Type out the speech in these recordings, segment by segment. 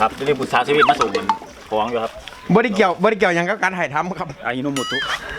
ครับเรียกบุษราชีวิตมาส่งมันฟ้องอยู่ครับบ่ได้เกี่ยวบ่ได้เกี่ยวหยังกับการถ่ายทำครับอายิโนโมตุ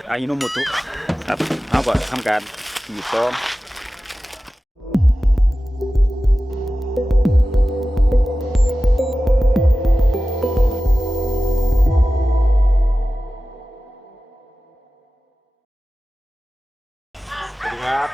อายิโนโมตุครับเขาก็ทำการขีดซ้อมสวัสดีครับ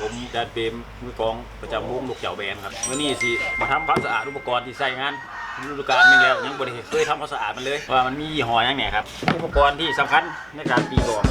ผมจานเปรมมือกลองประจำวงลูกเจ้าแบนครับเมื่อนี้สิมาทำความสะอาดอุปกรณ์ที่ใส่งาน ฤดูกาลนึงแล้วยังบริเคยทำความสะอาดมันเลยว่ามันมียี่ห้อหยังเนี่ยครับอุปกรณ์ที่สำคัญในการตีกลอง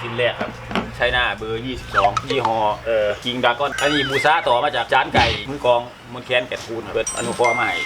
ชิ้นแรกครับใช้หน้าเบอร์ 22 ยี่ห้อเอ่อกิงดากอนอันนี้บูซาต่อมาจากจานไก่มือกลองมนแคนแกะคูนเปิดอนุเคราะห์มาให้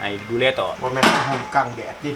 ให้ดูแลต่อบ่แม่นหุ่มกลางแดดนี่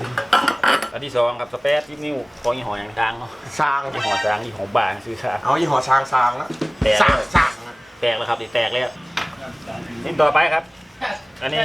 อันที่สองครับสเปซที่นิ้วของยี่ห้ออย่างดังเนาะสร้างยี่ห้อจางยี่ห้อบางซื้อซาเอายี่ห้อช้างสร้างแล้วแตกสร้างสร้างนะ แตกแล้วครับนี่แตกแล้วนี่ต่อไปครับ อันนี้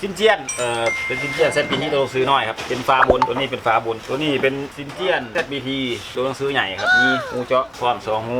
ซินเจียน เอ่อ เป็นซินเจียนเซตปีที่ตัวหนังสือน้อยครับ เป็นฟ้าบน ตัวนี้เป็นฟ้าบน ตัวนี้เป็นซินเจียนเซตบีทีตัวหนังสือใหญ่ครับ มีหูเจาะพร้อมสองหู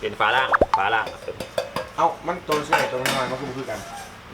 เป็นฟ้าล่าง ฟ้าล่างครับตัวนี้เอามันตัวเสื้อตัวน้อยมันคือบ่คือกัน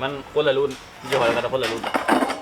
มันคนละรุ่นยี่ห้อกันแต่คนละรุ่น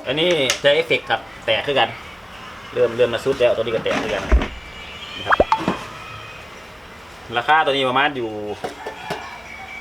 อันนี้ใช้เอฟเฟกต์ครับ แตกขึ้นกัน เริ่มเริ่มมาซุดแล้ว ตัวนี้ก็แตกขึ้นกันนะครับ ราคาตัวนี้ประมาณอยู่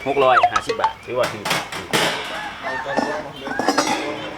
หกร้อยห้าสิบบาทหรือว่าถึง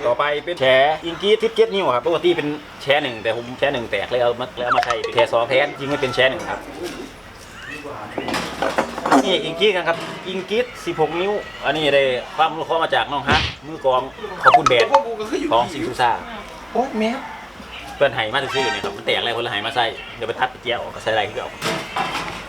ต่อไปเป็นแชร์อิงกี้ทิปเก็ตนิวครับปกติเป็นแชร์หนึ่งแต่ผมแชร์หนึ่งแตกเลยเอามาแล้วเอามาใช้เป็นแชร์สองแทนจริงไม่เป็นแชร์หนึ่งครับนี่อิงกี้กันครับอิงกี้16 นิ้ว อันนี้ได้ความรู้ข้อมาจากน้องฮักมือกลองขอบคุณแบรนด์พวกกูก็คืออยู่ของซิงซูซ่าโอ้ยแม่เพื่อนไห้มาซื้อๆเนี่ยครับมันแตกอะไรคนละไห้มาใส่เดี๋ยวไปทัดไปเจียวออกก็ใส่อะไรก็เอา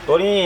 ตัวนี้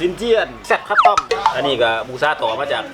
ซินเจียนแซดคัตตอมอันนี้ก็บูซาต่อมาจาก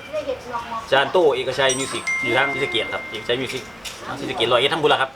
จานโต้เอกชัยมิวสิกอยู่ทางศรีสะเกียรครับเอกชัยมิวสิกทางศรีสะเกียรร้อยเอ็ดทั้งบุญละครับ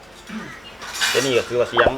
และนี่ก็คือว่าเสียง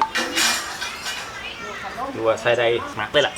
คือว่าใส่ได้มากเลยล่ะ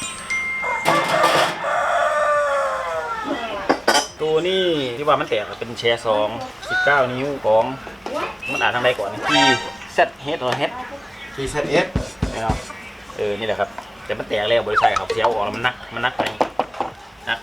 ตัวนี้ที่ว่ามันแตกอะเป็นแชร์สองสิบเก้านิ้วของมันอ่านทางใดก่อนที่เซตเฮดหรือเฮดพีเซเอสนะครับเออ นี่แหละครับ แต่มันแตกแล้วบริษัทครับเสียวออกแล้วมันนักมันนักไปนัก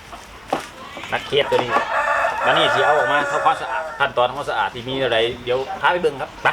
นักเคสตัวนี้วันนี่ที่เออกมาทำความสะอาดขั้นตอนทำความสะอาดที่มีอะไรเดี๋ยวพาไปเบิ่งครับไป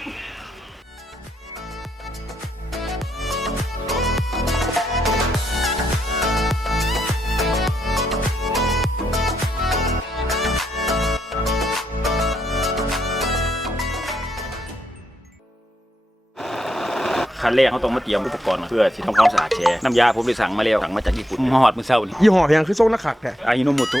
ขั้นแรกเขาต้องมาเตรียมอุปกรณ์ก่อนเพื่อที่ทำความสะอาดแชร์น้ำยาผมได้สั่งมาแล้วสั่งมาจากญี่ปุ่นมาหอดมือเศร้านี่ยี่ห้อเพียงคือทรงนักขักแท้อายิโนโมตุ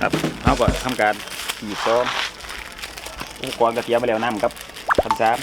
ครับเขาก็ทำการขีดซ้อมอุปกรณ์กระเทียมมาแล้วน้ำครับทำซ้ำ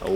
เอา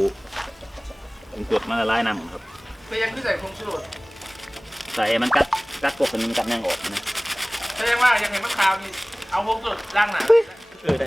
เป็นกรดมาละลายน้ำครับไปยังคือใส่ผงชูรสใส่ให้มันกัดกัดพวกนี้มันกัดแมงออกนะ แสดงว่ายังไงมะขาวนี่เอาผงชูรสล้างหนาเออได้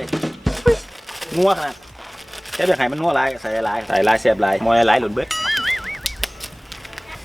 งัวขนาดแค่เดือดไข่มันงัวลายใส่ลายใส่ลายเสียบลายมอยลายหล่นเบิด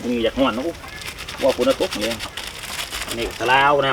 มึงอยากงอนนะกูว่าคุณตกเลยนี่สลาวน้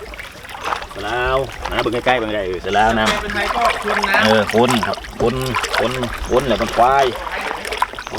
ำสลาวนะเบิ่งใกล้ๆเบิ่งได้เออสลาวน้เป็นไทยก็คนนะำเออคนครับคนคนคนแล้วมันควาย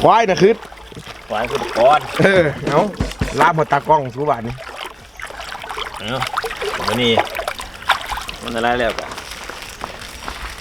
ควายน่ะคือควายคือตะกอนเออเอาลาบหมดตากล้องทุกบาทนี่ เนาะวันนี้มันอะไรแล้วก็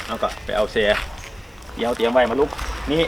เอาก็ไปเอาเสียเดี๋ยวเตรียมไว้มาลุกนี่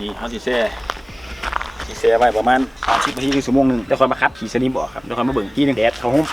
นี่เขาสิแซ่สิแซ่ไว้ประมาณ30นาทีถึงชั่วโมงหนึ่งแล้วคอยมาคัดขี่สนิมออกครับแล้วคอยมาเบิ่งที่หนึ่งแดดเขาหุ้ม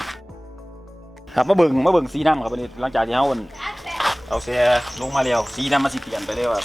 ครับมาเบิ่งมาเบิ่งสีน้ำครับวันนี้หลังจากที่เขาอั่นเอาแซ่ลงมาแล้วสีน้ำมันสิเปลี่ยนไปเลยว่า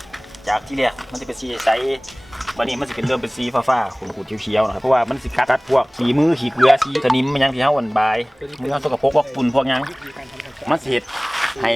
จากที่แรกมันจะเป็นสีใสวันนี้มันจะเป็นเริ่มเป็นสีฟ้าๆขุ่นๆเขียวๆนะครับเพราะว่ามันสิคัดพวกขี้มือขี้เกลือสีสนิมมันยังที่เขาอั่นบายมือเขาสกปรกพวกฝุ่นพวกหยังมันสิเฮ็ดให้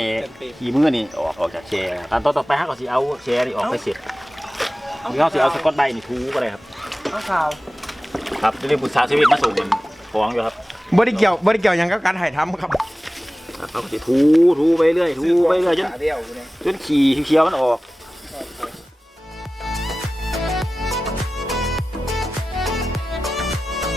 ขี้มือนี่ออกออกจากแชร์ตอนต่อไปเขาก็สิเอาแชร์นี่ออกไปเสร็จหรือเขาสิเอาสกอตไบรท์นี่ทูก็ได้ครับมะขาวครับเรียกบุษราชีวิตมาส่งมันฟ้องอยู่ครับบ่ได้เกี่ยวบ่ได้เกี่ยวหยังกับการถ่ายทำครับครับเขาก็สิทูทูไปเรื่อยทูไปเรื่อยจนเดียวอยู่เนี่ยจนขี่เขียวๆมันออก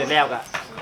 ร็จแล้วก็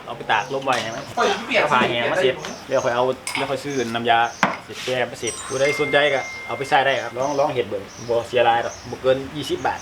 เอาไปตากลมไว้ใช่ไหมปล่อยเปียกก็พาแหงมาเสร็จเดี๋ยวค่อยเอาเดี๋ยวค่อยซื้อน้ำยาเสร็จแก้มาเสร็จผู้ใดสนใจก็เอาไปใส่ได้ครับลองลองเห็ดเบิ่งบ่เสียรายหรอกบ่เกิน 20 บาท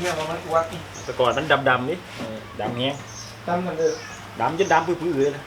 เนี่ยมันกวักแต่ก่อนมันดำๆนี่เออดำแฮงดำกันเลยดำจนดำปื้อๆเลยนะ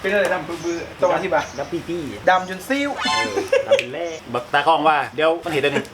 เป็นอะไรดำปื้อๆต้องอธิบายดำปี้ๆดำจนซิ้วเออดำเป็นแร่บักตากล้องว่าเดี๋ยวมันเห็นตัวหนึง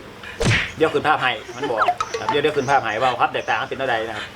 เดี๋ยวขึ้นภาพให้มันบอกครับเดี๋ยวเดี๋ยวขึ้นภาพให้ว่าครับแตกต่างกันเป็นเท่าใดนะครับ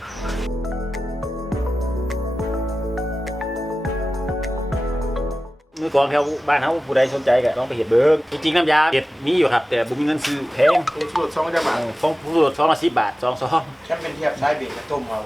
มือกลองแถวบ้านเฮาผู้ใดสนใจก็ลองไปเห็ดเบิ่งจริงๆน้ำยาเห็ดมีอยู่ครับ แต่บ่มีเงินซื้อแพงโอ้สูตรสองจังหวะเออฟองผู้โดดซองละ10บาทซองซองฉันเป็นเทียบซ้ายเบรกกับต้มเอา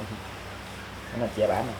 นั่นนะเสียบ้านน่ะ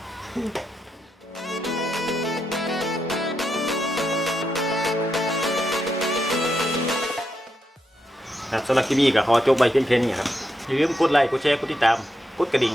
ครับสำหรับคลิปนี้ก็ขอจบไปเพียงแค่นี้ครับอย่าลืมกดไลค์กดแชร์กดติดตามกดกระดิ่ง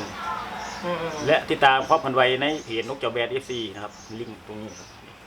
และติดตามความพันไวในเพจนกเจ้าแบดเอฟซีนะครับลิงก์ตรงนี้ครับ